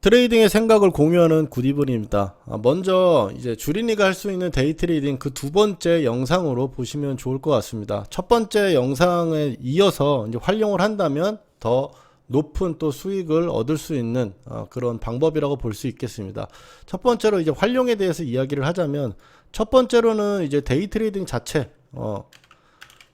트레이딩의 생각을 공유하는 굿이블입니다. 아, 먼저 이제 주린이가 할 수 있는 데이 트레이딩 그 두 번째 영상으로 보시면 좋을 것 같습니다. 첫 번째 영상에 이어서 이제 활용을 한다면 더 높은 또 수익을 얻을 수 있는 어, 그런 방법이라고 볼 수 있겠습니다. 첫 번째로 이제 활용에 대해서 이야기를 하자면 첫 번째로는 이제 데이 트레이딩 자체 어,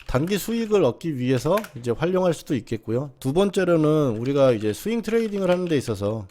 단기 수익을 얻기 위해서 이제 활용할 수도 있겠고요. 두 번째로는 우리가 이제 스윙 트레이딩을 하는 데 있어서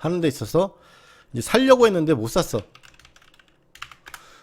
하는 데 있어서 이제 살려고 했는데 못 샀어.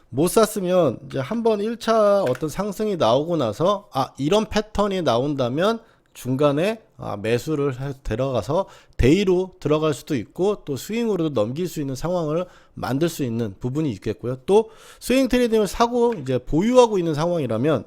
못 샀으면 이제 한번 1차 어떤 상승이 나오고 나서 아 이런 패턴이 나온다면 중간에 아, 매수를 해 들어가서 데이로 들어갈 수도 있고 또 스윙으로도 넘길 수 있는 상황을 만들 수 있는 부분이 있겠고요. 또 스윙 트레이딩을 사고 이제 보유하고 있는 상황이라면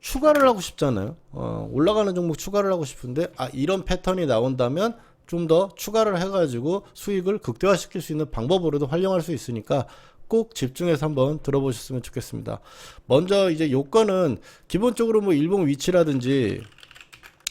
추가를 하고 싶잖아요. 어, 올라가는 종목 추가를 하고 싶은데 아 이런 패턴이 나온다면 좀 더 추가를 해가지고 수익을 극대화시킬 수 있는 방법으로도 활용할 수 있으니까 꼭 집중해서 한번 들어보셨으면 좋겠습니다. 먼저 이제 요건은 기본적으로 뭐 일봉 위치라든지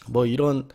뭐 이런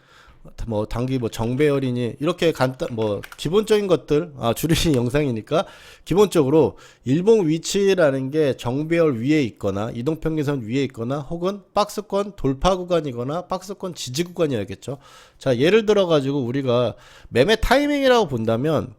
뭐 단기 뭐 정배열이니 이렇게 간단 뭐 기본적인 것들 아 줄이신 영상이니까 기본적으로 일봉 위치라는 게 정배열 위에 있거나 이동평균선 위에 있거나 혹은 박스권 돌파 구간이거나 박스권 지지 구간이어야겠죠. 자 예를 들어 가지고 우리가 매매 타이밍이라고 본다면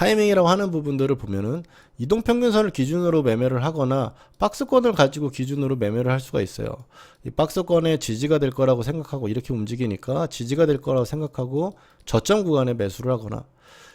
타이밍이라고 하는 부분들을 보면은 이동 평균선을 기준으로 매매를 하거나 박스권을 가지고 기준으로 매매를 할 수가 있어요. 이 박스권에 지지가 될 거라고 생각하고 이렇게 움직이니까 지지가 될 거라고 생각하고 저점 구간에 매수를 하거나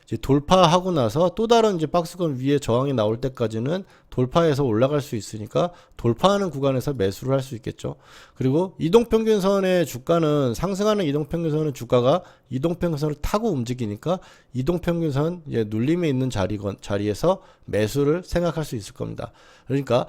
이제 돌파하고 나서 또 다른 이제 박스권 위에 저항이 나올 때까지는 돌파해서 올라갈 수 있으니까 돌파하는 구간에서 매수를 할 수 있겠죠. 그리고 이동평균선의 주가는 상승하는 이동평균선의 주가가 이동평균선을 타고 움직이니까 이동평균선 이제 눌림에 있는 자리건 자리에서 매수를 생각할 수 있을 겁니다. 그러니까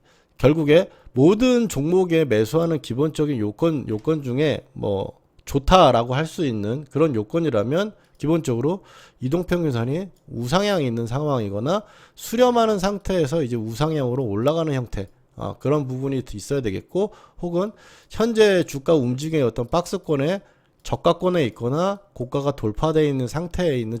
결국에 모든 종목에 매수하는 기본적인 요건 요건 중에 뭐 좋다라고 할 수 있는 그런 요건이라면 기본적으로 이동평균선이 우상향에 있는 상황이거나 수렴하는 상태에서 이제 우상향으로 올라가는 형태 아, 그런 부분이 있어야 되겠고 혹은 현재 주가 움직임의 어떤 박스권에 저가권에 있거나 고가가 돌파되어 있는 상태에 있는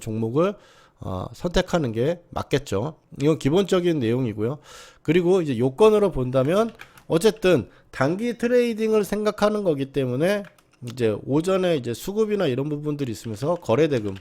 종목을 어, 선택하는 게 맞겠죠. 이건 기본적인 내용이고요. 그리고 이제 요건으로 본다면 어쨌든 단기 트레이딩을 생각하는 거기 때문에 이제 오전에 이제 수급이나 이런 부분들이 있으면서 거래 대금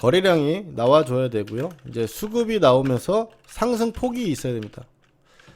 거래량이 나와줘야 되고요. 이제 수급이 나오면서 상승 폭이 있어야 됩니다.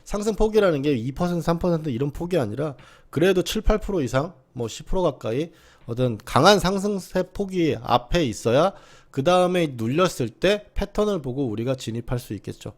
상승 폭이라는 게 2%, 3% 이런 폭이 아니라 그래도 7, 8% 이상, 뭐 10% 가까이 어떤 강한 상승세 폭이 앞에 있어야 그 다음에 눌렸을 때 패턴을 보고 우리가 진입할 수 있겠죠.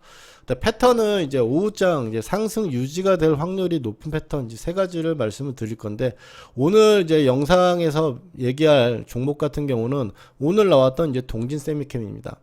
근데 패턴은 이제 오후장 이제 상승 유지가 될 확률이 높은 패턴 이제 세 가지를 말씀을 드릴 건데 오늘 이제 영상에서 얘기할 종목 같은 경우는 오늘 나왔던 이제 동진 세미캠입니다.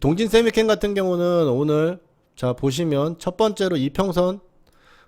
동진 세미캠 같은 경우는 오늘 자 보시면 첫 번째로 이평선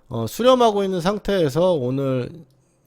어, 수렴하고 있는 상태에서 오늘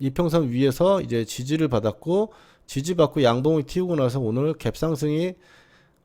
이평선 위에서 이제 지지를 받았고 지지받고 양봉이 튀고 나서 오늘 갭상승이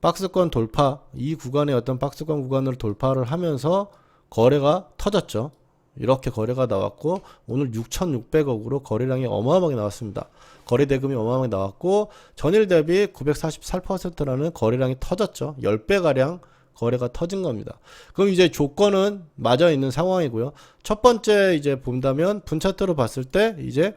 박스권 돌파 이 구간의 어떤 박스권 구간을 돌파를 하면서 거래가 터졌죠. 이렇게 거래가 나왔고 오늘 6,600억으로 거래량이 어마어마하게 나왔습니다. 거래 대금이 어마어마하게 나왔고 전일 대비 948%라는 거래량이 터졌죠. 10배 가량 거래가 터진 겁니다. 그럼 이제 조건은 맞아 있는 상황이고요. 첫 번째 이제 본다면 분차트로 봤을 때 이제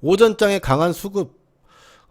오전장에 강한 수급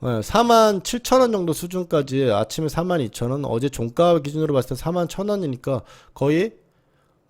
4만 7천 원 정도 수준까지 아침에 4만 2천 원 어제 종가 기준으로 봤을 때 4만 1천 원이니까 거의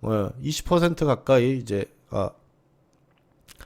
20% 가까이 이제 아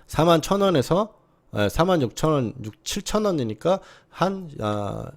4만 1천 원에서 4만 6천 원, 6, 7천 원이니까 한 아,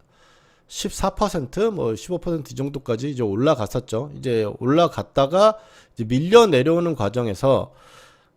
14%뭐 15%이 정도까지 이제 올라갔었죠. 이제 올라갔다가 이제 밀려 내려오는 과정에서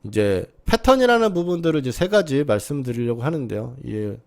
이제 패턴이라는 부분들을 이제 세 가지 말씀드리려고 하는데요. 예.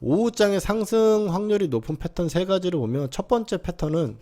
오후장의 상승 확률이 높은 패턴 세 가지를 보면 첫 번째 패턴은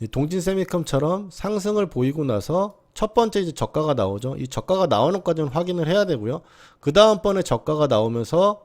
이 동진 세미컴처럼 상승을 보이고 나서 첫 번째 이제 저가가 나오죠. 이 저가가 나오는 것까지는 확인을 해야 되고요. 그 다음번에 저가가 나오면서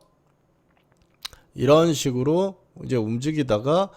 이런 식으로 이제 움직이다가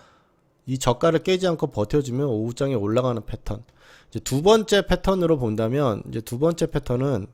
이 저가를 깨지 않고 버텨주면 오후장에 올라가는 패턴. 이제 두 번째 패턴으로 본다면 이제 두 번째 패턴은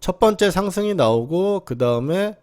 첫 번째 상승이 나오고 그 다음에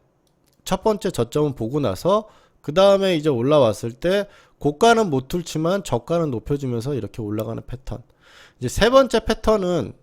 첫 번째 저점은 보고 나서 그 다음에 이제 올라왔을 때 고가는 못 뚫지만 저가는 높여주면서 이렇게 올라가는 패턴. 이제 세 번째 패턴은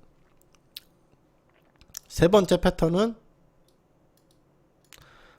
세 번째 패턴은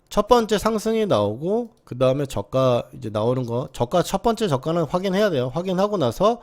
첫 번째 상승이 나오고 그 다음에 저가 이제 나오는 거 저가 첫 번째 저가는 확인해야 돼요. 확인하고 나서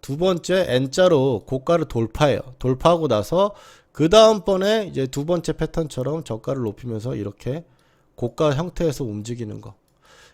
두 번째 N자로 고가를 돌파해요. 돌파하고 나서 그 다음번에 이제 두 번째 패턴처럼 저가를 높이면서 이렇게 고가 형태에서 움직이는 거.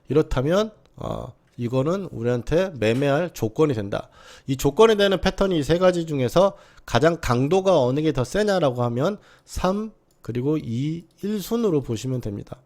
이렇다면 어, 이거는 우리한테 매매할 조건이 된다. 이 조건이 되는 패턴이 이 세 가지 중에서 가장 강도가 어느 게 더 세냐라고 하면 3 그리고 2, 1순으로 보시면 됩니다.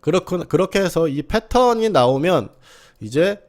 그렇군 그렇게 해서 이 패턴이 나오면 이제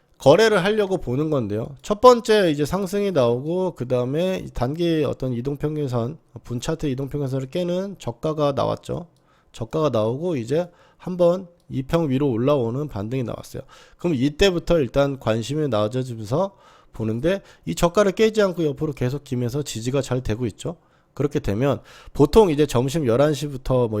거래를 하려고 보는 건데요. 첫 번째 이제 상승이 나오고 그 다음에 단기 어떤 이동평균선 분차트 이동평균선을 깨는 저가가 나왔죠. 저가가 나오고 이제 한번 이평 위로 올라오는 반등이 나왔어요. 그럼 이때부터 일단 관심이 나아져지면서 보는데 이 저가를 깨지 않고 옆으로 계속 기면서 지지가 잘 되고 있죠. 그렇게 되면 보통 이제 점심 11시부터 뭐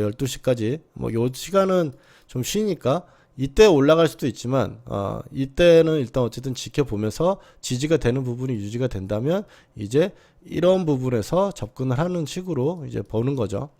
12시까지 뭐 요 시간은 좀 쉬니까 이때 올라갈 수도 있지만 어 이때는 일단 어쨌든 지켜보면서 지지가 되는 부분이 유지가 된다면 이제 이런 부분에서 접근을 하는 식으로 이제 보는 거죠.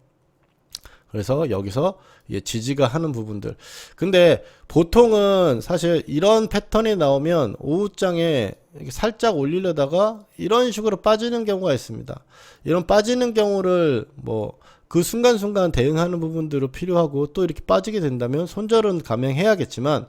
그래서 여기서 예, 지지가 하는 부분들. 근데 보통은 사실 이런 패턴이 나오면 오후장에 살짝 올리려다가 이런 식으로 빠지는 경우가 있습니다. 이런 빠지는 경우를 뭐 그 순간순간 대응하는 부분들을 필요하고 또 이렇게 빠지게 된다면 손절은 감행해야겠지만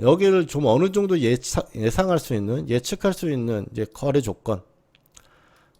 여기를 좀 어느 정도 예상, 예상할 수 있는 예측할 수 있는 이제 거래 조건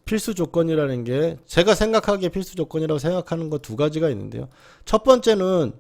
필수 조건이라는 게 제가 생각하기에 필수 조건이라고 생각하는 거 두 가지가 있는데요. 첫 번째는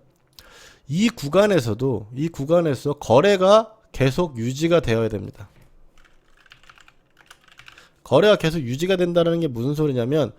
이 구간에서도 이 구간에서 거래가 계속 유지가 되어야 됩니다. 거래가 계속 유지가 된다는 게 무슨 소리냐면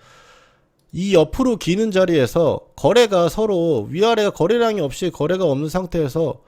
이 옆으로 기는 자리에서 거래가 서로 위아래가 거래량이 없이 거래가 없는 상태에서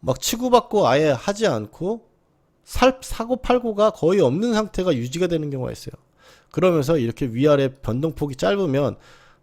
막 치고받고 아예 하지 않고 살, 사고 팔고가 거의 없는 상태가 유지가 되는 경우가 있어요. 그러면서 이렇게 위아래 변동폭이 짧으면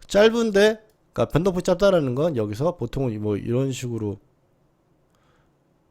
짧은데 그러니까 변동폭이 짧다라는 건 여기서 보통은 뭐 이런 식으로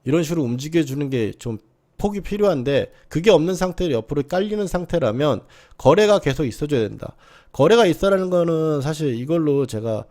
이런 식으로 움직여 주는 게 좀 폭이 필요한데 그게 없는 상태로 옆으로 깔리는 상태라면 거래가 계속 있어줘야 된다. 거래가 있어라는 거는 사실 이걸로 제가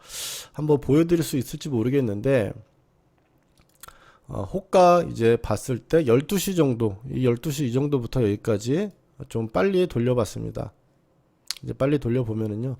한번 보여드릴 수 있을지 모르겠는데 어, 호가 이제 봤을 때 12시 정도, 이 12시 이 정도부터 여기까지 좀 빨리 돌려봤습니다. 이제 빨리 돌려보면은요.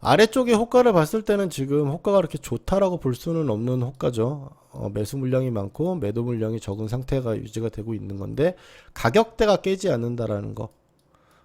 아래쪽에 호가를 봤을 때는 지금 호가가 그렇게 좋다라고 볼 수는 없는 호가죠. 어, 매수 물량이 많고 매도 물량이 적은 상태가 유지가 되고 있는 건데 가격대가 깨지 않는다라는 거.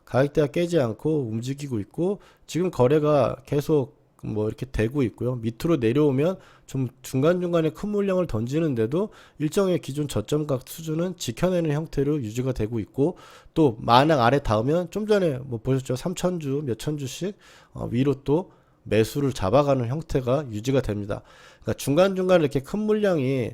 가격대가 깨지 않고 움직이고 있고 지금 거래가 계속 뭐 이렇게 되고 있고요. 밑으로 내려오면 좀 중간중간에 큰 물량을 던지는데도 일정의 기존 저점각 수준은 지켜내는 형태로 유지가 되고 있고 또 만약 아래 닿으면 좀 전에 뭐 보셨죠? 3천주, 몇천 주씩 어, 위로 또 매수를 잡아가는 형태가 유지가 됩니다. 그러니까 중간중간 이렇게 큰 물량이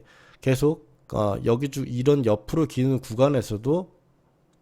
계속 어, 여기 주 이런 옆으로 기는 구간에서도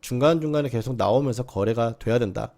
중간중간에 계속 나오면서 거래가 돼야 된다.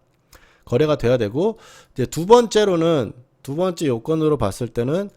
거래가 돼야 되고 이제 두 번째로는 두 번째 요건으로 봤을 때는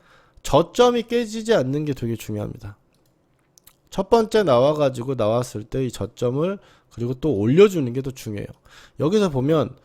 저점이 깨지지 않는 게 되게 중요합니다. 첫 번째 나와가지고 나왔을 때 이 저점을 그리고 또 올려주는 게 더 중요해요. 여기서 보면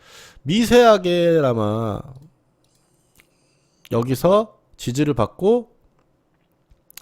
미세하게나마 여기서 지지를 받고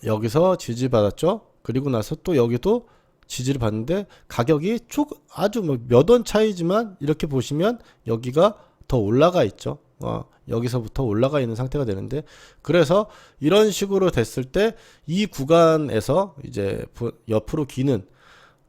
여기서 지지 받았죠. 그리고 나서 또 여기도 지지를 받는데 가격이 쭉 아주 뭐몇원 차이지만 이렇게 보시면 여기가 더 올라가 있죠. 어, 여기서부터 올라가 있는 상태가 되는데 그래서 이런 식으로 됐을 때 이 구간에서 이제 옆으로 기는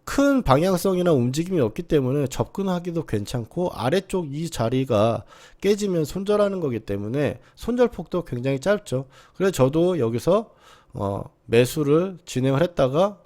큰 방향성이나 움직임이 없기 때문에 접근하기도 괜찮고 아래쪽 이 자리가 깨지면 손절하는 거기 때문에 손절폭도 굉장히 짧죠. 그래서 저도 여기서 어, 매수를 진행을 했다가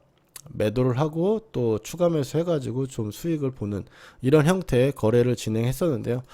매도를 하고 또 추가 매수 해가지고 좀 수익을 보는 이런 형태의 거래를 진행했었는데요.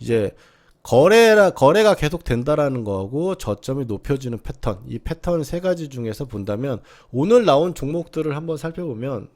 이제 거래라 거래가 계속 된다라는 거하고 저점이 높여지는 패턴 이 패턴 세 가지 중에서 본다면 오늘 나온 종목들을 한번 살펴보면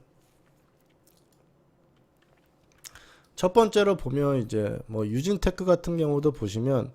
첫 번째로 보면 이제 뭐 유진테크 같은 경우도 보시면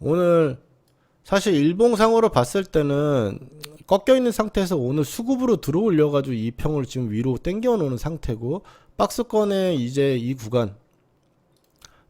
오늘 사실 일봉상으로 봤을 때는 꺾여 있는 상태에서 오늘 수급으로 들어올려 가지고 이 평을 지금 위로 당겨 놓는 상태고 박스권에 이제 이 구간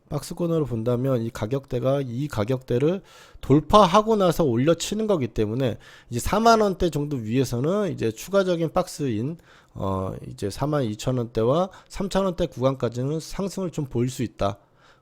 박스권으로 본다면 이 가격대가 이 가격대를 돌파하고 나서 올려치는 거기 때문에 이제 4만 원대 정도 위에서는 이제 추가적인 박스인 어 이제 4만 2천 원대와 3천 원대 구간까지는 상승을 좀 보일 수 있다.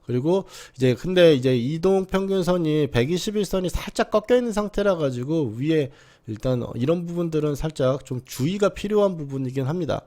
그리고 이제 근데 이제 이동 평균선이 121선이 살짝 꺾여 있는 상태라 가지고 위에 일단 이런 부분들은 살짝 좀 주의가 필요한 부분이긴 합니다.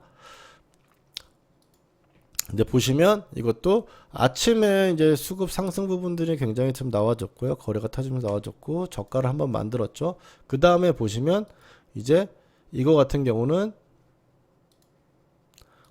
이제 보시면 이것도 아침에 이제 수급 상승 부분들이 굉장히 좀 나와줬고요. 거래가 터지면서 나와줬고 저가를 한번 만들었죠. 그 다음에 보시면 이제 이거 같은 경우는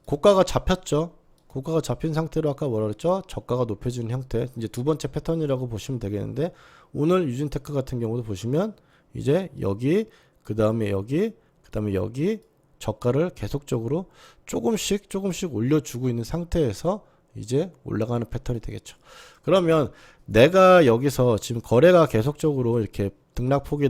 고가가 잡혔죠. 고가가 잡힌 상태로 아까 뭐라 그랬죠? 저가가 높여지는 형태. 이제 두 번째 패턴이라고 보시면 되겠는데 오늘 유진테크 같은 경우도 보시면 이제 여기 그 다음에 여기 그 다음에 여기 저가를 계속적으로 조금씩 조금씩 올려주고 있는 상태에서 이제 올라가는 패턴이 되겠죠. 그러면 내가 여기서 지금 거래가 계속적으로 이렇게 등락폭이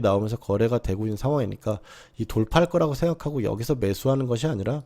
나오면서 거래가 되고 있는 상황이니까 이 돌파할 거라고 생각하고 여기서 매수하는 것이 아니라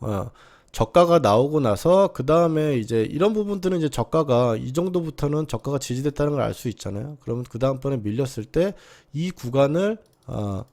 어, 저가가 나오고 나서 그 다음에 이제 이런 부분들은 이제 저가가 이 정도부터는 저가가 지지됐다는 걸 알 수 있잖아요. 그러면 그 다음번에 밀렸을 때 이 구간을 어,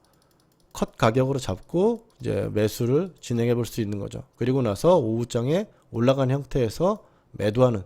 컷 가격으로 잡고 이제 매수를 진행해 볼 수 있는 거죠. 그리고 나서 오후장에 올라간 형태에서 매도하는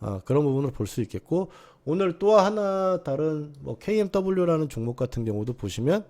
어, 그런 부분을 볼 수 있겠고 오늘 또 하나 다른 뭐 KMW라는 종목 같은 경우도 보시면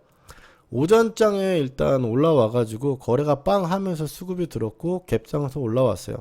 오전장에 일단 올라와 가지고 거래가 빵 하면서 수급이 들었고 갭상에서 올라왔어요.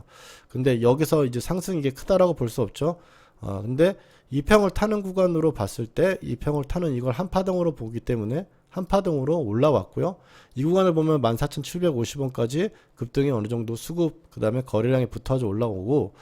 근데 여기서 이제 상승 이 게 크다라고 볼 수 없죠. 어, 근데 이 평을 타는 구간으로 봤을 때 이 평을 타는 이걸 한 파동으로 보기 때문에 한파동으로 올라왔고요. 이 구간을 보면 14,750원까지 급등이 어느 정도 수급 그 다음에 거래량이 붙어져 올라오고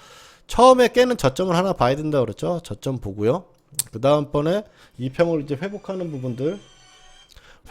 처음에 깨는 저점을 하나 봐야 된다 그랬죠. 저점 보고요. 그 다음번에 이 평을 이제 회복하는 부분들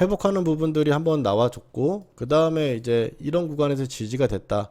회복하는 부분들이 한번 나와줬고 그 다음에 이제 이런 구간에서 지지가 됐다.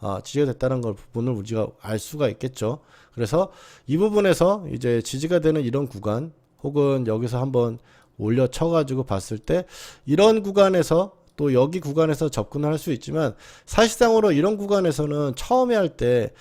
아, 지지가 됐다는 걸 부분을 우리가 알 수가 있겠죠. 그래서 이 부분에서 이제 지지가 되는 이런 구간 혹은 여기서 한번 올려 쳐가지고 봤을 때 이런 구간에서 또 여기 구간에서 접근을 할 수 있지만 사실상으로 이런 구간에서는 처음에 할 때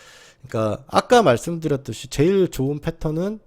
그러니까 아까 말씀드렸듯이 제일 좋은 패턴은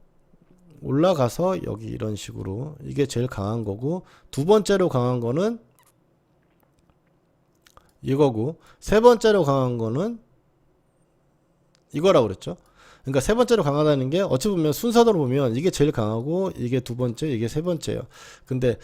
올라가서 여기 이런 식으로 이게 제일 강한 거고 두 번째로 강한 거는 이거고 세 번째로 강한 거는 이거라고 그랬죠. 그러니까 세 번째로 강하다는 게 어찌 보면 순서대로 보면 이게 제일 강하고 이게 두 번째, 이게 세 번째예요. 근데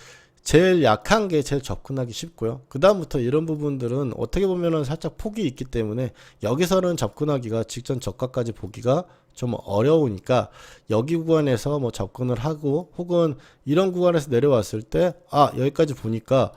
제일 약한 게 제일 접근하기 쉽고요. 그 다음부터 이런 부분들은 어떻게 보면은 살짝 폭이 있기 때문에 여기서는 접근하기가 직전 저가까지 보기가 좀 어려우니까 여기 구간에서 뭐 접근을 하고 혹은 이런 구간에서 내려왔을 때 아 여기까지 보니까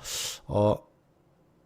어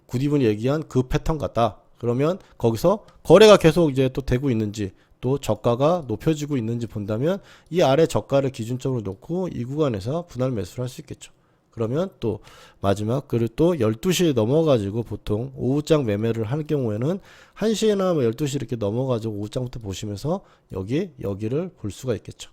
굿이분이 얘기한 그 패턴 같다. 그러면 거기서 거래가 계속 이제 또 되고 있는지 또 저가가 높여지고 있는지 본다면 이 아래 저가를 기준점으로 놓고 이 구간에서 분할 매수를 할 수 있겠죠. 그러면 또 마지막 그리고 또 12시에 넘어가지고 보통 오후장 매매를 할 경우에는 1시나 뭐 12시 이렇게 넘어가지고 오후장부터 보시면서 여기 여기를 볼 수가 있겠죠.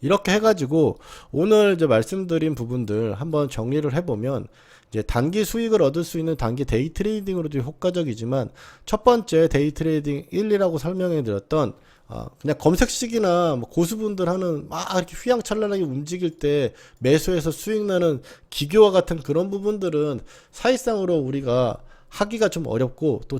이렇게 해가지고 오늘 이제 말씀드린 부분들 한번 정리를 해보면 이제 단기 수익을 얻을 수 있는 단기 데이 트레이딩으로도 효과적이지만 첫 번째 데이 트레이딩 1이라고 설명해 드렸던 아, 그냥 검색식이나 뭐 고수분들 하는 막 이렇게 휘황찬란하게 움직일 때 매수해서 수익 나는 기교와 같은 그런 부분들은 사실상으로 우리가 하기가 좀 어렵고 또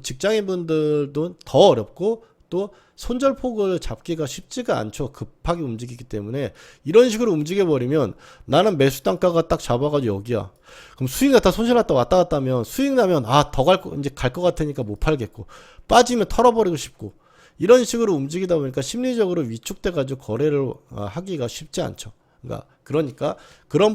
직장인분들도 더 어렵고 또 손절폭을 잡기가 쉽지가 않죠. 급하게 움직이기 때문에 이런 식으로 움직여 버리면 나는 매수 단가가 딱 잡아가지고 여기야. 그럼 수익 났다 손실 났다 왔다 갔다 하면 수익 나면 아 더 갈 거 이제 갈 것 같으니까 못 팔겠고 빠지면 털어버리고 싶고 이런 식으로 움직이다 보니까 심리적으로 위축돼 가지고 거래를 어, 하기가 쉽지 않죠. 그러니까 그러니까 그런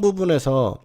부분에서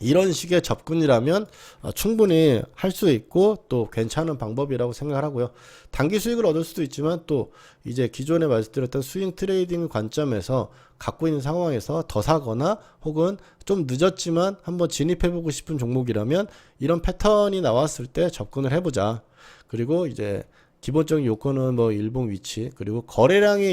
이런 식의 접근이라면 어, 충분히 할 수 있고 또 괜찮은 방법이라고 생각을 하고요. 단기 수익을 얻을 수도 있지만 또 이제 기존에 말씀드렸던 스윙 트레이딩 관점에서 갖고 있는 상황에서 더 사거나 혹은 좀 늦었지만 한번 진입해보고 싶은 종목이라면 이런 패턴이 나왔을 때 접근을 해보자. 그리고 이제 기본적인 요건은 뭐 일봉 위치 그리고 거래량이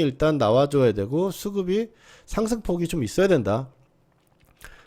일단 나와줘야 되고 수급이 상승폭이 좀 있어야 된다.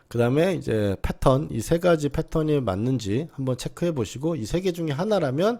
그 다음에 이제 패턴, 이 세 가지 패턴이 맞는지 한번 체크해 보시고 이 세 개 중에 하나라면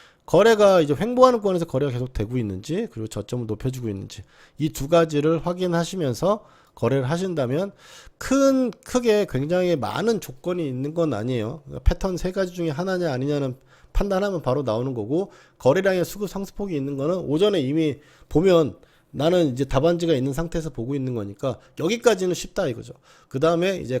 거래가 이제 횡보하는 권에서 거래가 계속 되고 있는지 그리고 저점을 높여주고 있는지 이 두 가지를 확인하시면서 거래를 하신다면 큰 크게 굉장히 많은 조건이 있는 건 아니에요. 패턴 세 가지 중에 하나냐 아니냐는 판단하면 바로 나오는 거고 거래량의 수급 상승폭이 있는 거는 오전에 이미 보면 나는 이제 답안지가 있는 상태에서 보고 있는 거니까 여기까지는 쉽다 이거죠. 그 다음에 이제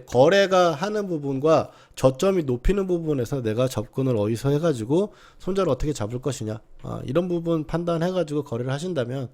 거래가 하는 부분과 저점이 높이는 부분에서 내가 접근을 어디서 해가지고 손절을 어떻게 잡을 것이냐 아, 이런 부분 판단해가지고 거래를 하신다면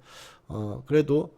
어, 그래도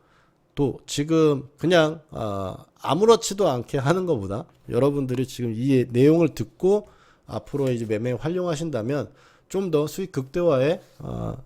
또 지금 그냥 아, 아무렇지도 않게 하는 것보다 여러분들이 지금 이 내용을 듣고 앞으로 이제 매매 활용하신다면 좀 더 수익 극대화에 어,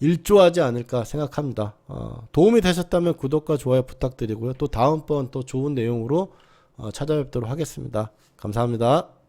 일조하지 않을까 생각합니다. 어, 도움이 되셨다면 구독과 좋아요 부탁드리고요. 또 다음번 또 좋은 내용으로 어, 찾아뵙도록 하겠습니다. 감사합니다.